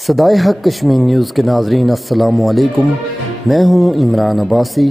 सदाए हक कश्मीर न्यूज़ के नाजरीन असलकुम मैं हूँ इमरान अब्बासी।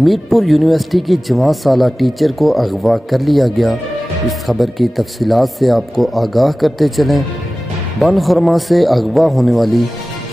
मीरपुर यूनिवर्सिटी की जवान साल टीचर को अगवा कर लिया गया। इस खबर की तफसीत से आपको आगाह करते चलें। बन खुरमा से अगवा होने वाली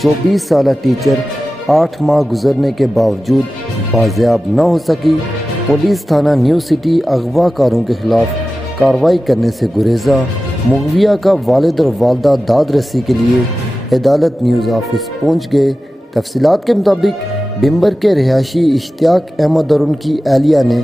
24 साल टीचर आठ माह गुजरने के बावजूद बाजियाब न हो सकी। पुलिस थाना न्यू सिटी अगवाकारों के खिलाफ कार्रवाई करने से गुरेजा। मुगविया का वालिद और वालदा दाद रसी के लिए अदालत न्यूज़ ऑफ़िस पहुँच गए। तफसीत के मुताबिक बिम्बर के रिहायशी इश्तियाक अहमद और उनकी एहलिया ने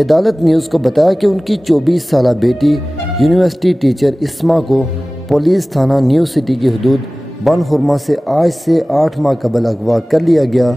अदालत न्यूज़ को बताया कि उनकी 24 साल बेटी, यूनिवर्सिटी टीचर इसमा को पुलिस थाना न्यू सिटी की हदूद बन हुरमा से आज से आठ माह कबल अगवा कर लिया गया।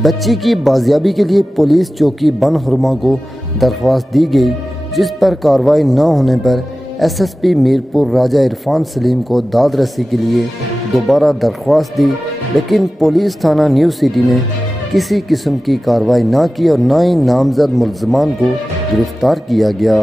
बच्ची की बाजियाबी के लिए पुलिस चौकी बन हुरमा को दरख्वास्त दी गई, जिस पर कार्रवाई न होने पर एसएसपी मीरपुर राजा इरफान सलीम को दाद रसी के लिए दोबारा दरख्वास्त दी, लेकिन पुलिस थाना न्यू सिटी ने किसी किस्म की कार्रवाई ना की और ना ही नामजद मुलजमान को गिरफ़्तार किया गया।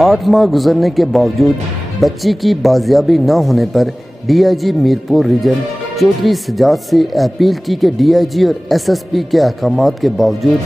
आठ माह गुजरने के बावजूद बच्ची की बाजियाबी न होने पर डीआईजी मीरपुर रीजन चौधरी सजाद से अपील की कि डीआईजी और एसएसपी के अहकाम के बावजूद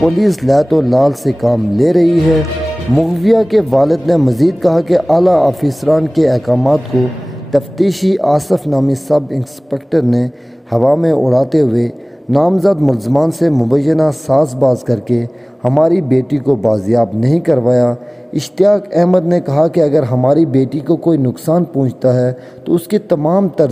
पुलिस लैत लाल से काम ले रही है। मुगविया के वालद ने मजीद कहा कि आला ऑफिसरान के अहकाम को तफ्तीशी आसफ नामी सब इंस्पेक्टर ने हवा में उड़ाते हुए नामजद मुलजमान से मुबैना साजबाज करके हमारी बेटी को बाजियाब नहीं करवाया। इश्तियाक अहमद ने कहा कि अगर हमारी बेटी को कोई नुकसान पहुँचता है तो उसकी तमाम तर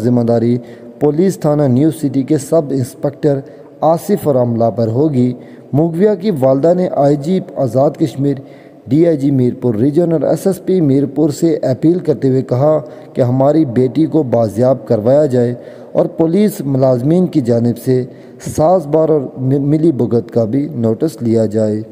ज़िम्मेदारी पुलिस थाना न्यू सिटी के सब इंस्पेक्टर आसिफ और अमला पर होगी। मुगविया की वालदा ने IG Azad Kashmir DIG Mirpur, regional SSP Mirpur से अपील करते हुए कहा कि हमारी बेटी को बाजियाब करवाया जाए और पुलिस मुलाजमीन की जानब से सास बार और मिली भुगत का भी नोटिस लिया जाए।